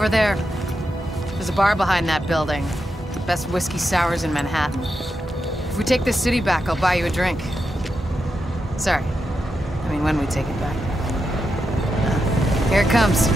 Over there. There's a bar behind that building. The best whiskey sours in Manhattan. If we take this city back, I'll buy you a drink. Sorry. I mean, when we take it back. Uh, here it comes.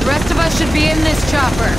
The rest of us should be in this chopper.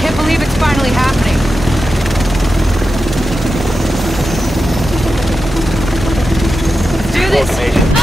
Can't believe it's finally happening. Do this!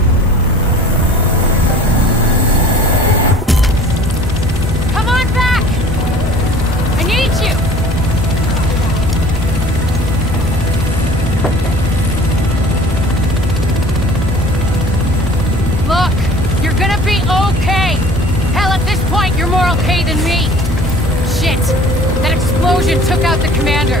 Explosion took out the commander.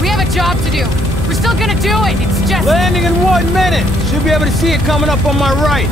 We have a job to do. We're still gonna do it. It's just. Landing in one minute. Should be able to see it coming up on my right.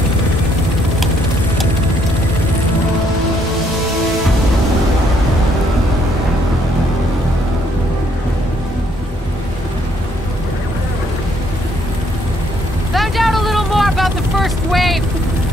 Found out a little more about the first wave.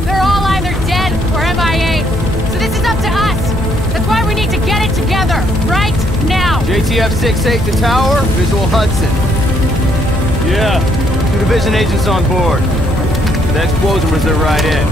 They're all either dead or MIA. So this is up to us. That's why we need to get it together right now. JTF 6-8 to tower, visual Hudson. Yeah. Two division agents on board. The explosion was their right in.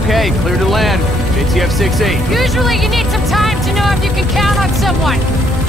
Okay, clear to land. JTF 6-8. Usually you need some time to know if you can count on someone.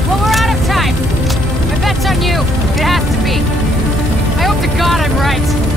Well, we're out of time. My bet's on you. It has to be. I hope to God I'm right.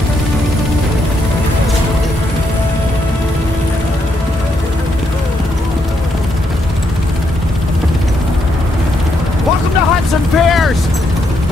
Welcome to Hudson Piers!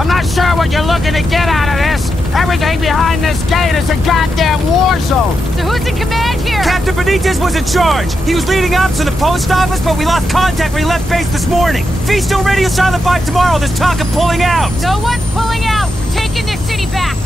I'm not sure what you're looking to get out of this. Everything behind this gate is a goddamn war zone. So who's in command here? Captain Benitez was in charge. He was leading ops to the post office, but we lost contact when he left base this morning. Still radio silent by tomorrow, there's talk of pulling out. No one's pulling out. We're taking this city back.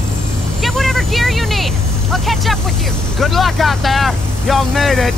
Get whatever gear you need. I'll catch up with you. Good luck out there. You'll need it.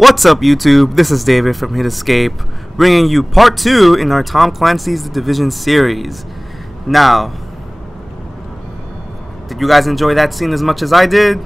What's up YouTube? This is David from Hit Escape, bringing you part 2 in our Tom Clancy's The Division series. Now, did you guys enjoy that scene as much as I did?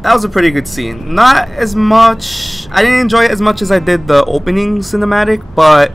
That was a pretty good scene. Not as much, I didn't enjoy it as much as I did the opening cinematic, but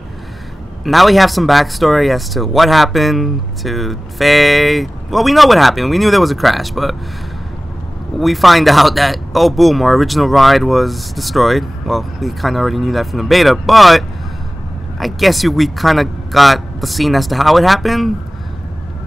now we have some backstory as to what happened to Faye. Well, we know what happened. We knew there was a crash, but we find out that oh boom our original ride was destroyed well we kind of already knew that from the beta but i guess we kind of got the scene as to how it happened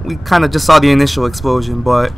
we kind of just saw the initial explosion, but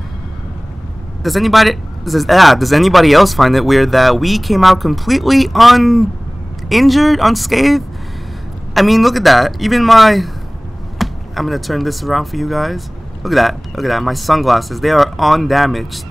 does anybody does, ah, does anybody else find it weird that we came out completely uninjured, unscathed? I mean, look at that. Even my I'm gonna turn this around for you guys. Look at that. Look at that. My sunglasses, they are undamaged.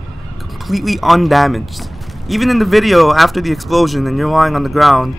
Completely undamaged. Even in the video after the explosion and you're lying on the ground,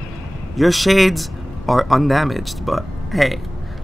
your shades are undamaged. But hey,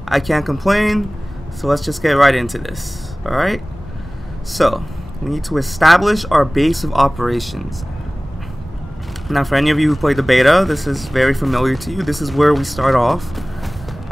I can't complain. So let's just get right into this. Alright? So, we need to establish our base of operations. Now for any of you who played the beta, this is very familiar to you. This is where we start off.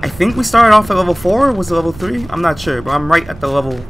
I think we started off at level 4, was it level 3? I'm not sure, but I'm right at the level,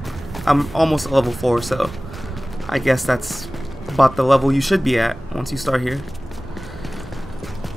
I'm almost at level 4, so I guess that's about the level you should be at once you start here.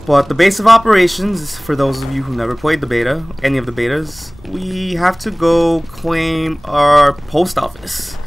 But the base of operations, for those of you who never played the beta, any of the betas, we have to go claim our post office.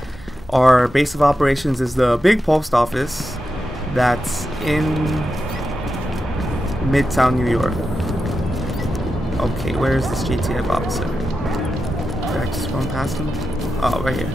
Our base of operations is the big post office that's in Midtown, New York. Okay, where is this JTF officer? Did I just run past him? Oh, right here.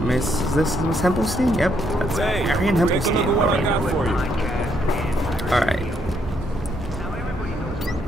Miss, is this Miss Hempelstein? Yep, that's Hey, Marion Hempelstein. look at what I got for you. Alright,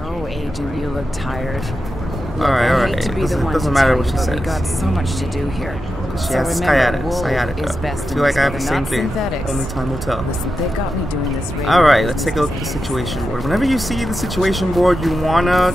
Oh, Agent, you look tired. alright, I alright. hate to be Doesn't, the one doesn't to matter tell what she but we got so much to do here. She has remember, sciatica. wool sciatica. is best I feel like I have the same thing. Only time will tell. Listen, they got me doing this Alright, let's take a look at the situation board. Whenever you see the situation board, you wanna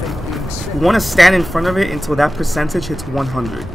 you wanna stand in front of it until that percentage hits 100.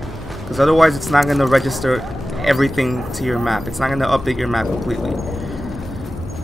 Because otherwise it's not gonna register everything to your map. It's not gonna update your map completely.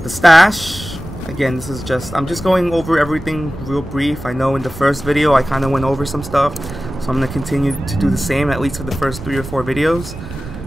The stash, again, this is just I'm just going over everything real brief. I know in the first video I kinda went over some stuff. So I'm gonna continue to do the same at least for the first three or four videos.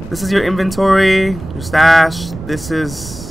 This is your inventory, your stash. This is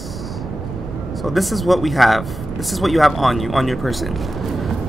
so this is what we have. This is what you have on you, on your person.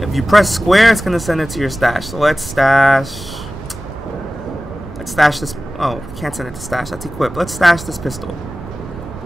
If you press square, it's gonna send it to your stash. So let's stash. Let's stash this. Oh, can't send it to stash. That's equipped. Let's stash this pistol.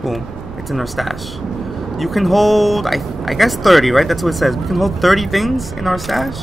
Boom. It's in our stash. You can hold, I, I guess 30, right? That's what it says. We can hold 30 things in our stash.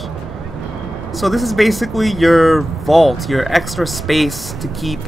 So this is basically your vault, your extra space to keep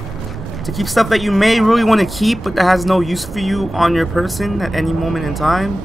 to keep stuff that you may really want to keep but that has no use for you on your person at any moment in time.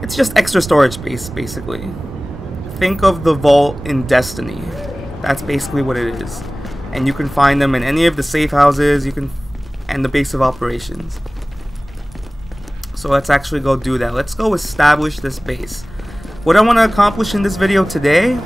It's just extra storage space basically. Think of the vault in Destiny. That's basically what it is. And you can find them in any of the safe houses, you can and the base of operations. So let's actually go do that. Let's go establish this base. What I want to accomplish in this video today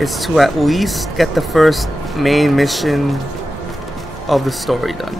is to at least get the first main mission of the story done.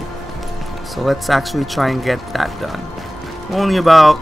So let's actually try and get that done. Only about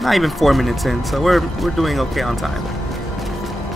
not even four minutes in, so we're we're doing okay on time.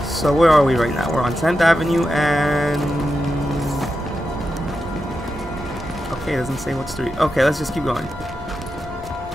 So where are we right now? We're on 10th Avenue and okay, it doesn't say what street. Okay, let's just keep going.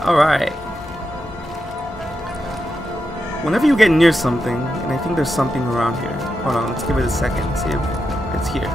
All right. Whenever you get near something, and I think there's something around here. Hold on, let's give it a second. See if it's here.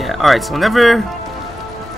Yeah, alright, so whenever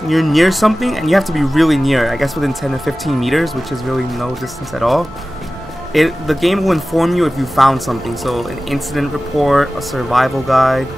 you're near something, and you have to be really near, I guess within 10 to 15 meters, which is really no distance at all, it the game will inform you if you found something. So an incident report, a survival guide.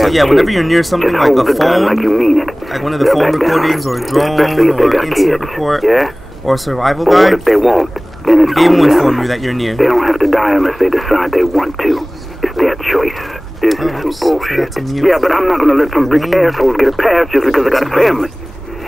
So yeah, whenever kids? you're near something like a phone, like you mean it. like one of the phone recordings or a drone they or incident kids. report Yeah? or survival But what guide, if they won't? Then it's the game on will inform you that you're near. They don't have to die unless they decide they want to. It's their choice. This Oh, is some. So bullshit. that's. Yeah, but I'm not gonna let some rich assholes get a pass just because I got a family.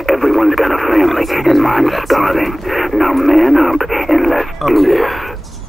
Everyone's got a family, and mine's starving. Now man up and let's do Okay. this.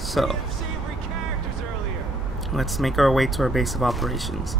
So let's make our way to our base of operations.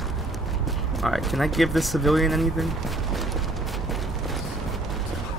Alright, can I give this civilian anything?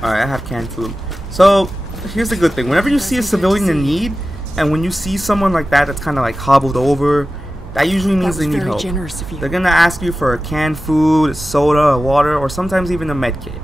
Alright, I have canned food. So, here's the good thing. Whenever you see a civilian in need, and when you see someone like that that's kind of like hobbled over, that usually means That they need very help. generous. They're gonna ask you for a canned food, a soda, a water, or sometimes even a med kit.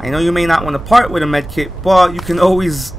I know you may not want to part with a med kit, but you can always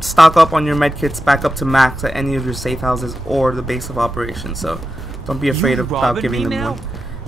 stock up on your med kits back up to max at any of your safe houses or the base of operations. So don't be afraid You of about giving them now? one.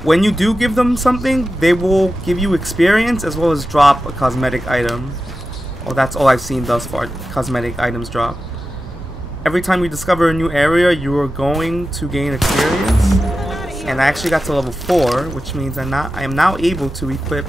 When you do give them something, they will give you experience as well as drop a cosmetic item. Well, that's all I've seen thus far, cosmetic items drop. Every time you discover a new area, you are going to gain experience. And I actually got to level 4, which means I'm not, I am now able to equip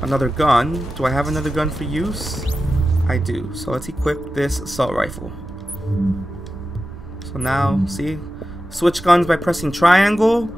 another gun. Do I have another gun for use? I do. So let's equip this assault rifle. So now, see? Switch guns by pressing triangle.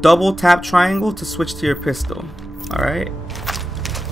Double tap triangle to switch to your pistol. Alright?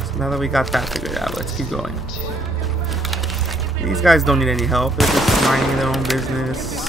So now that we got that figured out, let's keep going. These guys don't need any help. They're just minding their own business.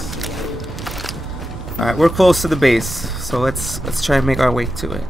Alright, we're close to the base. So let's let's try and make our way to it.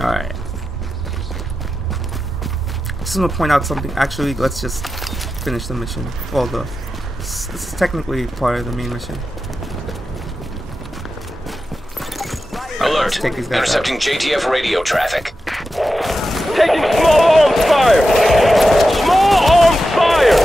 Alright. Just gonna point out something. Actually, let's just finish the mission. Well, the this is technically part of the main mission. Alert. take these guys Intercepting JTF radio traffic. Taking small arms fire! Small arms fire!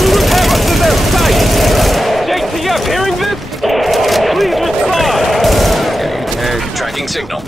Blue Hammer to their sight! JTF hearing this? Please respond! And Tracking signal.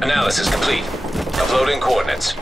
Analysis complete. Uploading coordinates.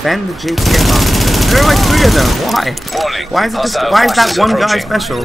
Defend the JTF officer. There are like three of them. Why? Warning. Why is it just, why is that one guy special?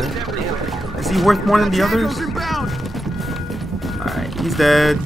Is he worth more than the others? Alright, he's dead.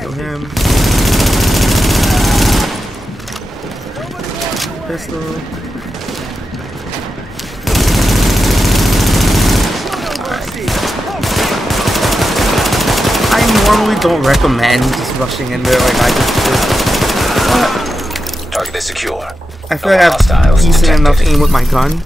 Kill him. Pistol. I normally don't recommend just rushing in there like I just did. Uh, Target is secure. I feel like I have decent detected. enough aim with my gun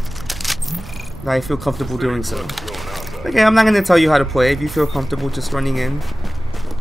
that I feel comfortable doing so. Okay, I'm not gonna tell you how to play. If you feel comfortable just running in,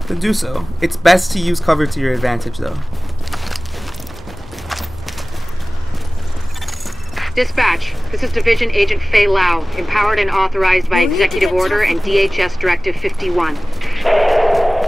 then do so. It's best to use cover to your advantage though. Dispatch, this is Division Agent Faye Lau, empowered and authorized by Executive Order and DHS Directive 51.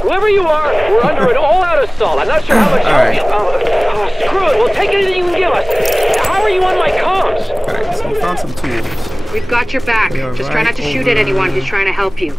Whoever you are, we're under an all-out assault. I'm not sure how much... Alright. Uh, oh, screw it. We'll take anything you can give us. How are you on my comms? Alright, so we found some tools. We've got your back. We are Just try not to shoot at anyone who's trying to help you.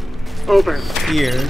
Over. Here.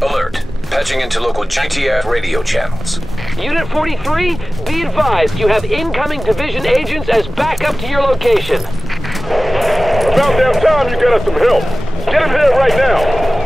Alert. Patching into local JTF radio channels. Unit 43, be advised, you have incoming division agents as backup to your location. About damn time you get us some help. Get him here right now.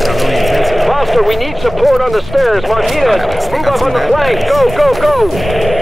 Really. Foster, we need support on the stairs. Martinez, move up on the flank. Go, go, go.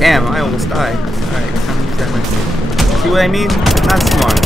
Damn, I almost died. Alright, See what I mean? Not smart.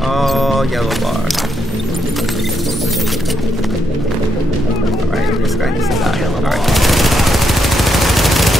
Oh, yellow bar. Alright, this guy needs to die. Alright.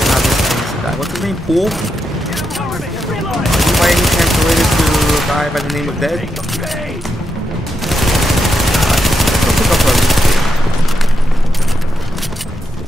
Now this guy needs to die. What's his name? Pool? By any chance related to a guy by the name of Dead?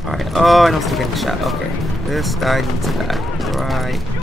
Alright, oh, I know still getting shot. Okay. This guy needs to die. Right.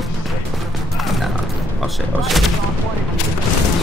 Oh shit, oh shit.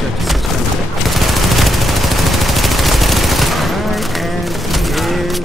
Shit. Alright, and he is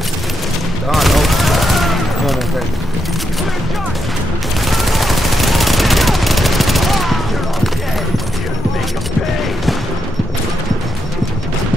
done. Oh, I'm almost dead.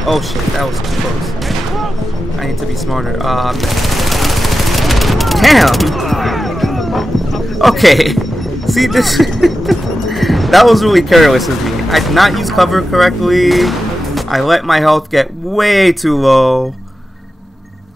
Oh shit, that was close. I need to be smarter. Um, damn. Okay. See this. that was really careless of me. I did not use cover correctly. I let my health get way too low.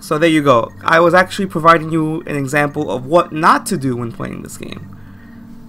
So there you go. I was actually providing you an example of what not to do when playing this game.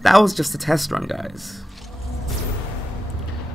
That was just a test run, guys.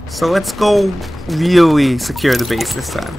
So let's go really secure the base this time.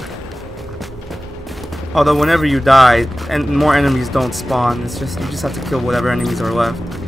Although whenever you die and more enemies don't spawn, it's just you just have to kill whatever enemies are left.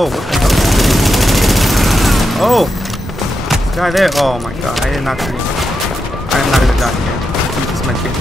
Oh, what the hell? Oh! Guy there. Oh my god, I did not see. I am not gonna die here. This is my kid.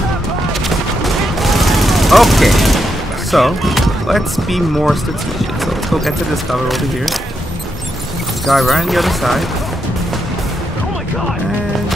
Okay. So, let's be more strategic. So let's go get to this cover over here. Guy right on the other side. Oh my god! And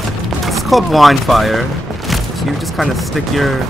it's called blind fire. So you just kind of stick your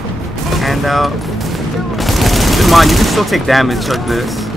hand out. Keep in mind, you can still take damage like this.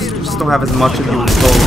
Just, just don't have as much of you exposed.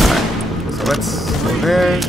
Alright, so let's go there.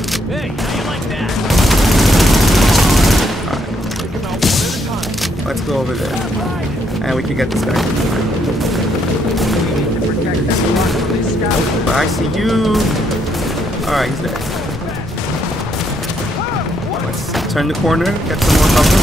Alright. Let's go over there. And we can get this guy. But I see you. Alright, he's there. Let's turn the corner, get some more cover.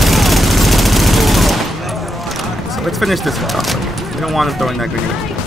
So let's finish this guy off. We don't want him throwing that grenade.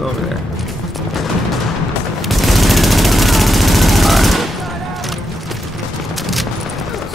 Go over there. Alright.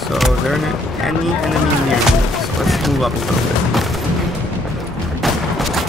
So there any enemy near me? So let's move up a little bit.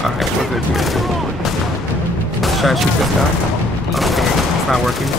Alright, we're good here. Let's try shoot this guy. Okay, it's not working.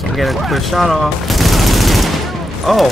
Can't get a clear shot off. Oh,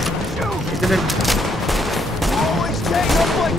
he didn't.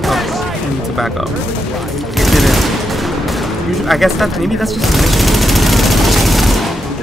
Oh, he needs to back up. It didn't. I guess that maybe that's just a mission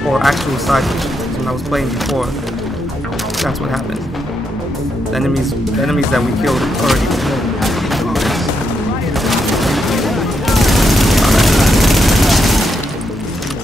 or actual side missions. When I was playing before, that's what happened. The enemies, the enemies that we killed already killed.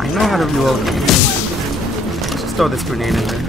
I know how to reload these. Let's just throw this grenade in there.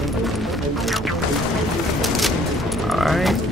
Alright.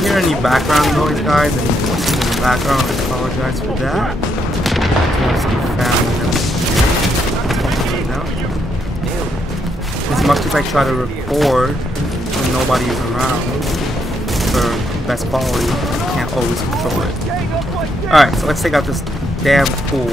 Hear any background noise, guys, any voices in the background, I apologize for that. As much as I try to record when nobody is around for best quality, I can't always control it. Alright, so let's take out this damn pool.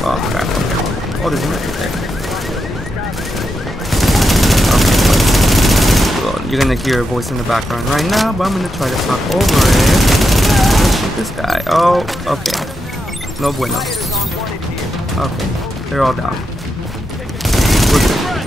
Oh crap. Oh, there's a there. Okay, well, you're gonna hear a voice in the background right now, but I'm gonna try to talk over it. Let's shoot this guy. Oh, okay. No bueno. Okay, they're all down. We're good.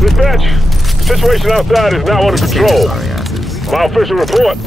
Dispatch, situation outside is now under control. My official report.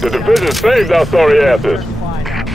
The division saved our sorry asses.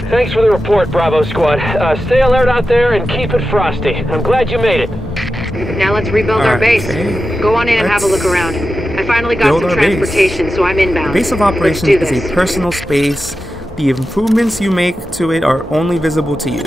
Thanks for the report, Bravo Squad. Uh, stay alert out there and keep it frosty. I'm glad you made it. Now let's rebuild our base. Go on in and have a look around. I finally got build some our base. transportation, so I'm inbound. Base of operations is a personal space. The improvements you make to it are only visible to you.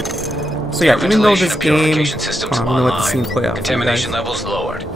So yeah, even though this game, purification systems Hold on, I'm gonna let the scene play out. for Contamination guys. levels lowered.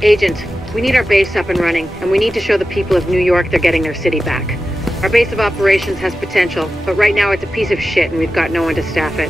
Agent, we need our base up and running, and we need to show the people of New York they're getting their city back. Our base of operations has potential, but right now it's a piece of shit and we've got no one to staff it.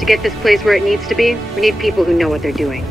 To get this place where it needs to be, we need people who know what they're doing.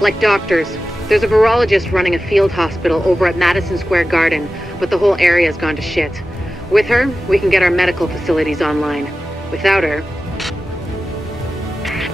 Like doctors. There's a virologist running a field hospital over at Madison Square Garden, but the whole area's gone to shit. With her, we can get our medical facilities online. Without her,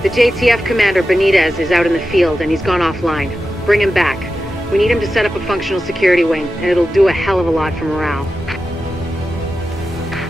the JTF commander Benitez is out in the field and he's gone offline. Bring him back. We need him to set up a functional security wing, and it'll do a hell of a lot for morale.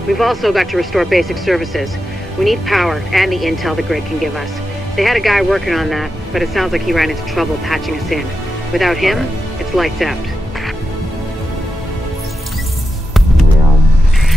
We've also got to restore basic services. We need power and the intel the grid can give us. They had a guy working on that, but it sounds like he ran into trouble patching us in. Without him, it's lights out.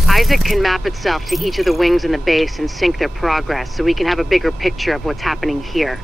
ISAC can map itself to each of the wings in the base and sync their progress so we can have a bigger picture of what's happening here.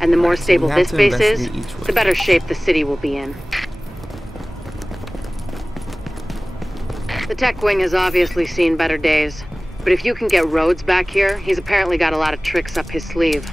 And the more so we stable have this base is, the better shape the city will be in. The tech wing has obviously seen better days. But if you can get Rhodes back here, he's apparently got a lot of tricks up his sleeve.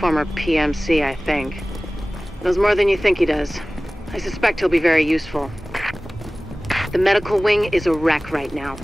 Former PMC, I think. Knows more than you think he does. I suspect he'll be very useful. The medical wing is a wreck right now.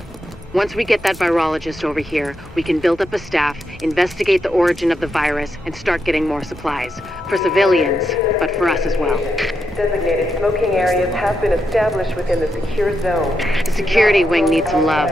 Once we get that virologist over here, we can build up a staff, investigate the origin of the virus, and start getting more supplies. For civilians, but for us as well. Designated smoking areas have been established within the secure zone. The security wing needs some love.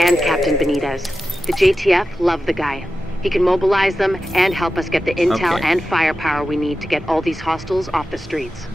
And Captain Benitez. The JTF love the guy. He can mobilize them and help us get the intel Okay. and firepower we need to get all these hostiles off the streets.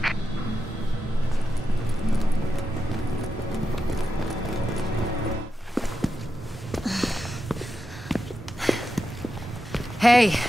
Hey,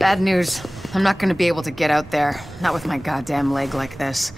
bad news. I'm not gonna be able to get out there. Not with my goddamn leg like this.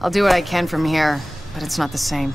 I'll do what I can from here, but it's not the same.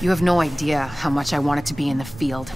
You have no idea how much I wanted to be in the field.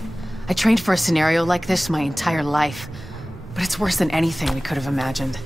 I trained for a scenario like this my entire life, but it's worse than anything we could have imagined.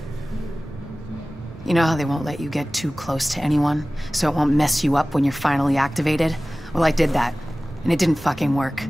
You know how they won't let you get too close to anyone, so it won't mess you up when you're finally activated? Well, I did that, and it didn't fucking work.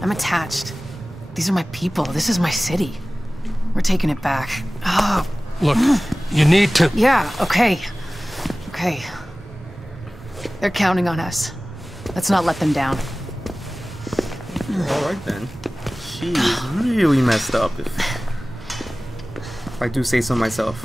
I'm attached. These are my people. This is my city. We're taking it back. Oh, Look, you need to. yeah, okay. Okay. They're counting on us. Let's not let them down. Alright then. She is really messed up if, if I do say so myself.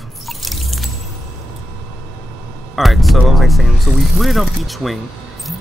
Alright, so what was I saying? So we booted up each wing,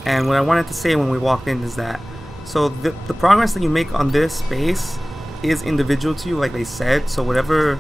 and what I wanted to say when we walked in is that so the, the progress that you make on this base is individual to you, like they said. So whatever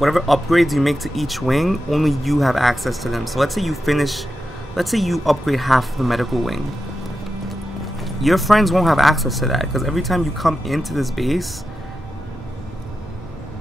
whatever upgrades you make to each wing, only you have access to them. So let's say you finish, let's say you upgrade half the medical wing. Your friends won't have access to that because every time you come into this base,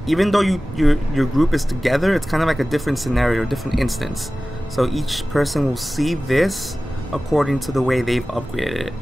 even though you your your group is together, it's kind of like a different scenario, different instance. So each person will see this according to the way they've upgraded it.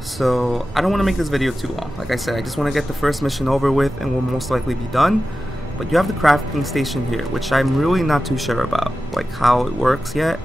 So I don't want to make this video too long. Like I said, I just want to get the first mission over with and we'll most likely be done. But you have the crafting station here, which I'm really not too sure about, like how it works yet.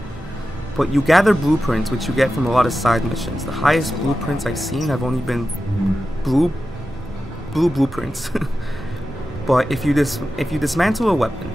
But you gather blueprints, which you get from a lot of side missions. The highest blueprints I've seen have only been blue, blue blueprints. but if you dis if you dismantle a weapon,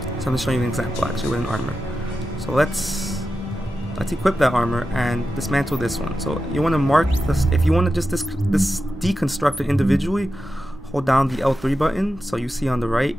so I'm gonna show you an example actually with an armor. So let's let's equip that armor and dismantle this one. So you want to mark this if you want to just dis this deconstruct it individually. Hold down the L3 button. So you see on the right,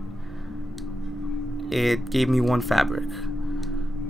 it gave me one fabric.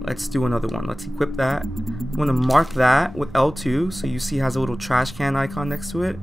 Let's do another one. Let's equip that. You want to mark that with L2, so you see has a little trash can icon next to it.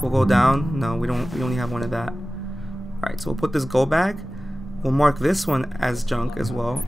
We'll go down. No, we don't. We only have one of that. All right, so we'll put this go bag. We'll mark this one as junk as well.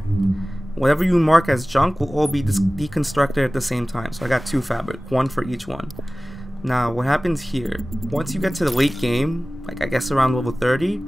Whatever you mark as junk will all be deconstructed at the same time. So I got two fabric, one for each one. Now, what happens here? Once you get to the late game, like I guess around level 30,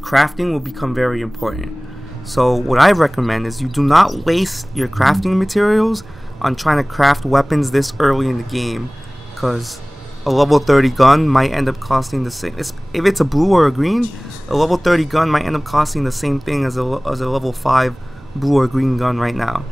crafting will become very important. So what I recommend is you do not waste your crafting materials on trying to craft weapons this early in the game because a level 30 gun might end up costing the same it's- if it's a blue or a green a level 30 gun might end up costing the same thing as a, as a level 5 blue or green gun right now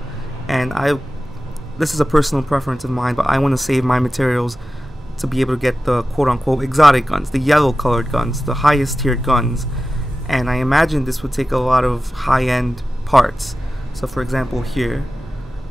and I this is a personal preference of mine but I want to save my materials to be able to get the quote-unquote exotic guns the yellow colored guns the highest tiered guns and I imagine this would take a lot of high-end parts. So for example here,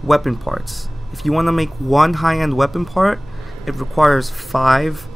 weapon parts. If you want to make one high-end weapon part, it requires five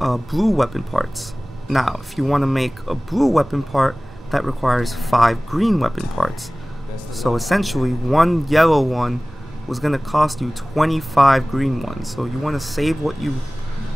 uh, blue weapon parts. Now, if you want to make a blue weapon part, that requires five green weapon parts. So essentially, one yellow one was going to cost you 25 green ones. So you want to save what you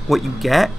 what you get,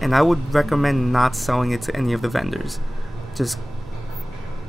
and I would recommend not selling it to any of the vendors just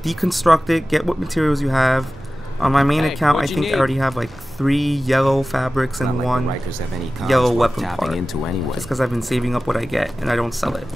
deconstruct it, get what materials you have. On my main Hey, account, I what'd you think I already have like three yellow fabrics and like one Rikers have any cons yellow weapon tapping part. into anyway. Just because I've been saving up what I get and I don't sell it.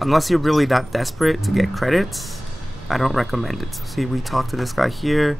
Unless you're really that desperate to get credits, I don't recommend it. So see, we talked to this guy here.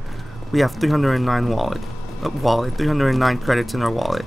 We have 309 wallet, uh, wallet, 309 credits in our wallet.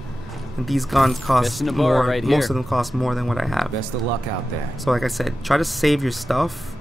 And these guns cost the more. right most here. of them cost more than what I have. Best of luck out there. So like I said, try to save your stuff,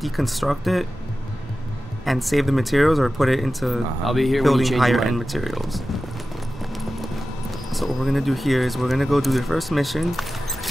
deconstruct it, and save the materials or put it into Uh-huh. I'll be here building higher end materials. So what we're gonna do here is we're gonna go do the first mission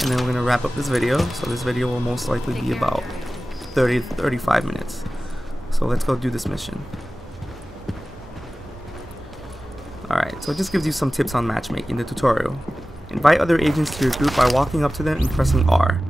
and then we're gonna wrap up this video. So this video will most likely be about 30 35 minutes. So let's go do this mission. Alright, so it just gives you some tips on matchmaking, the tutorial. Invite other agents to your group by walking up to them and pressing R.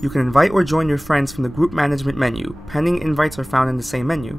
You can invite or join your friends from the group management menu. Pending invites are found in the same menu.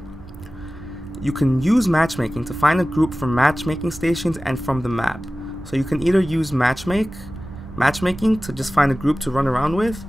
You can use matchmaking to find a group from matchmaking stations and from the map. So you can either use matchmake, matchmaking to just find a group to run around with,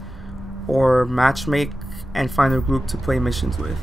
or matchmake and find a group to play missions with.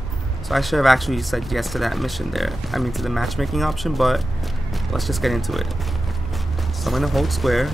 So I should have actually said yes to that mission there. I mean to the matchmaking option, but let's just get into it. So I'm gonna hold square,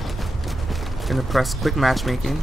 gonna press quick matchmaking.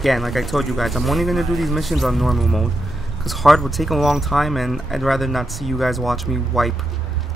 Again, like I told you guys, I'm only gonna do these missions on normal mode because hard would take a long time and I'd rather not see you guys watch me wipe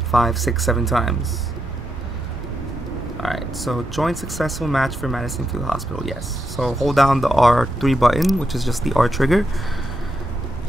five, six, seven times. Alright, so join successful match for Madison Field Hospital, yes. So hold down the R3 button, which is just the R trigger.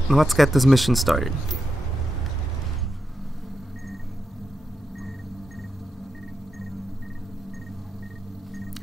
And let's get this mission started.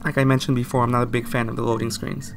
Like I mentioned before, I'm not a big fan of the loading screens.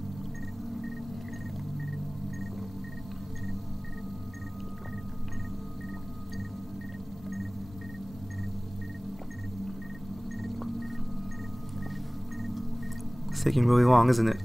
It's taking really long, isn't it?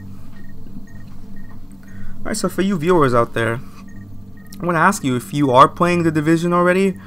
Alright, so for you viewers out there, I want to ask you if you are playing The Division already,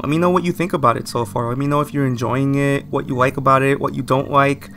let me know what you think about it so far. Let me know if you're enjoying it, what you like about it, what you don't like.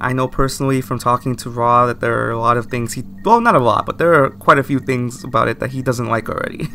I know personally from talking to Raw that there are a lot of things he, well, not a lot, but there are quite a few things about it that he doesn't like already.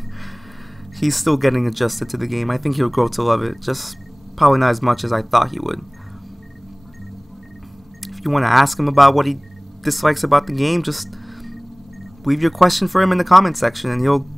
He's still getting adjusted to the game. I think he'll grow to love it, just probably not as much as I thought he would. You want to ask him about what he dislikes about the game, just leave your question for him in the comment section and he'll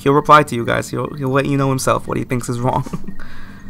he'll reply to you guys. He'll he'll let you know himself what he thinks is wrong.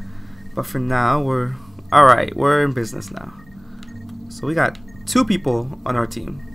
but for now, we're all right. We're in business now. So we got two people on our team.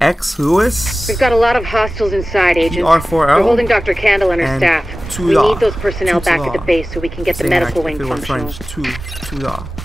X Lewis. We've got a lot of hostiles inside, Agent. R4L. We're holding Dr. Kandel and her and staff. Tula. We need those personnel back at the base so we can get the medical wing functional. French,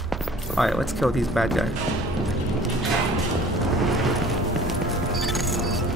two da. All right, let's kill these bad guys.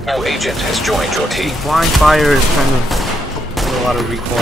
No agent has joined your team. Blind fire is kind of a lot of recoil.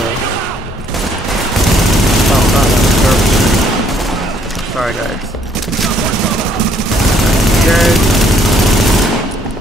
Oh god, that was terrible. Sorry guys. Dead.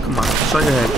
Come on, show your head.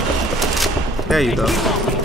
There you go.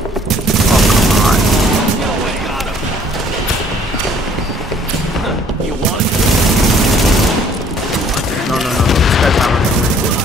No, no, no, no. This guy's not running away.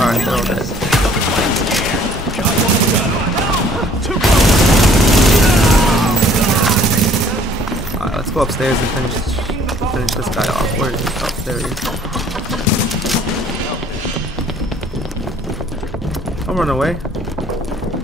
Alright, they're all dead. Alright, let's go upstairs and finish finish this guy off. Where is he? Oh, there he is. Don't run away.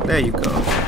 There you go.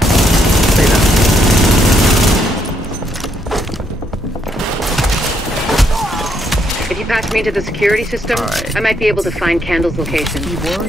You patch me into the security system, I might be able to find Kandel's location. Keyboard?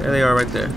There they are right there.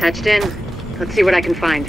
Patched in. Let's see what I can find.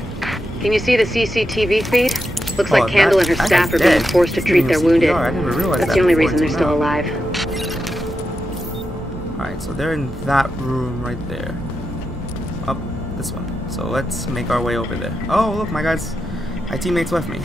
Can you see the CCTV feed? Looks like Oh, Kandel and her staff guy's are being forced to treat getting their wounded. I didn't realize That's that the only before reason they're still now. alive. Alright, so they're in that room right there. Up this one. So let's make our way over there. Oh, look, my guys, my teammates left me.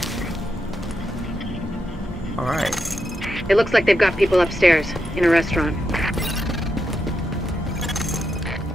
Alright. It looks like they've got people upstairs in a restaurant.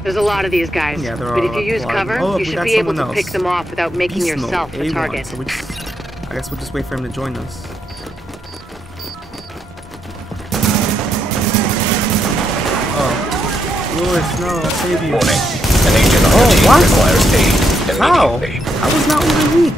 There's a lot of these guys, Yeah, there but if you a use cover, Oh, you should be able to someone pick them off without making Beast yourself a target. So we just, I guess we'll just wait for him to join us. Oh. Lewis, no, I'll save you. Warning. On Oh, what? requires aid How? I was not even weak.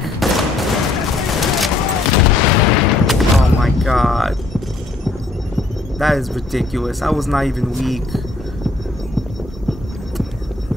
Oh my god. That is ridiculous. I was not even weak.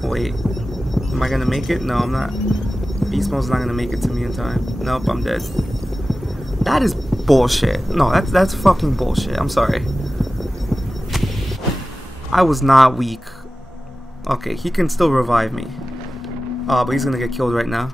Wait. Am I gonna make it? No, I'm not. Beast mode's not gonna make it to me in time. Nope, I'm dead. That is bullshit. No, that's that's fucking bullshit. I'm sorry. I was not weak. Okay, he can still revive me. Oh, but he's gonna get killed right now.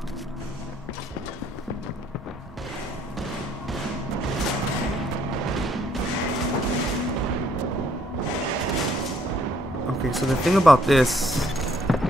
Okay, so the thing about this,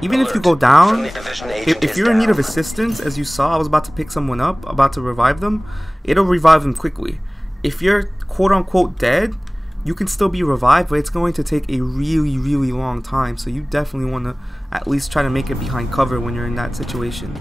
even if you go down, if, if you're in need of assistance, as you saw, I was about to pick someone up, about to revive them, it'll revive them quickly. If you're quote unquote dead, you can still be revived, but it's going to take a really, really long time. So you definitely want to at least try to make it behind cover when you're in that situation.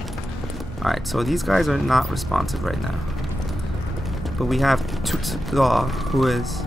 Alright, so these guys are not responsive right now. But we have Tutsuga, who is...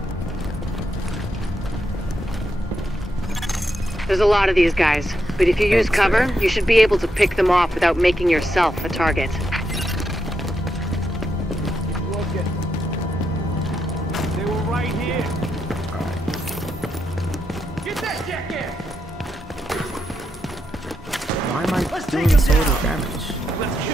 There's a lot of these guys, but if you use cover, you should be able to pick them off without making yourself a target.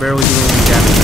Barely doing any damage.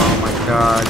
Oh my god.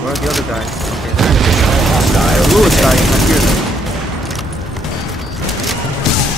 Where are the other guys? Okay, they're in the Lewis guy, I hear them.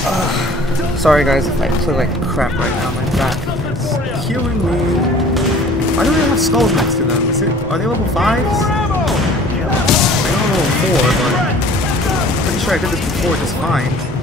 Ugh. sorry guys if I play like crap right now. My back is killing me. Why do they have skulls next to them? Is it? Are they level fives? I don't know more, but I'm pretty sure I did this before just fine.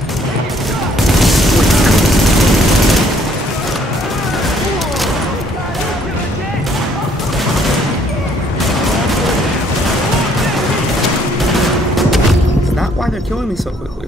Killing me so quickly?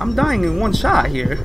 I'm dying in one shot here.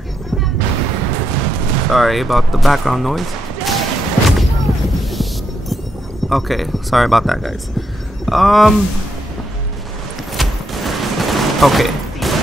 Sorry about the background noise. Okay, sorry about that, guys. Um. Okay,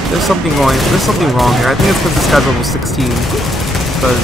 there's something going. There's something wrong here. I think it's because this guy's level 16. Because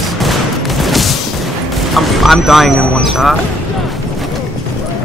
I'm I'm dying in one shot,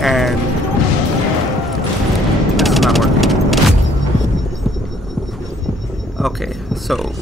and so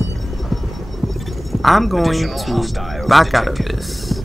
I'm going to back out of this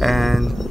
and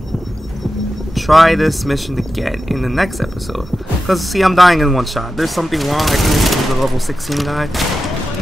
try this mission again in the next episode. Because, see, I'm dying in one shot. There's something wrong. I think this is the level 16 guy.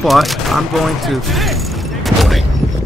But I'm going to...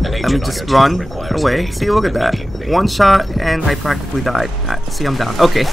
Let me just run away. See, look at that. One shot and I practically died. Uh, see, I'm down. Okay.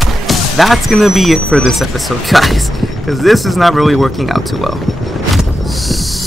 That's going to be it for this episode, guys. Because this is not really working out too well.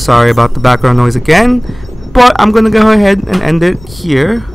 Sorry about the background noise again. But I'm going to go ahead and end it here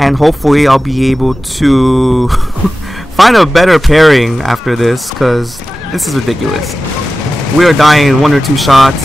and hopefully I'll be able to find a better pairing after this because this is ridiculous. We are dying in one or two shots.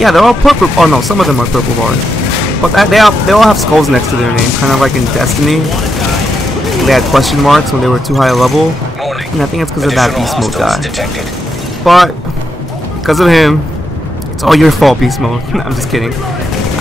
Yeah, they're all purple. Oh no, some of them are purple bars, but they all they all have skulls next to their name, kind of like in Destiny. They had question marks when they were too high a level, and I think it's because of that beast mode guy. But because of him, it's all your fault, beast mode. I'm just kidding.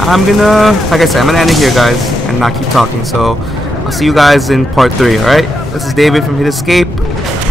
I'm gonna, like I said, I'm gonna end it here, guys, and not keep talking. So, I'll see you guys in part 3, alright? This is David from Hit Escape.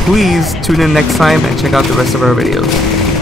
Please tune in next time and check out the rest of our videos.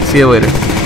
See you later.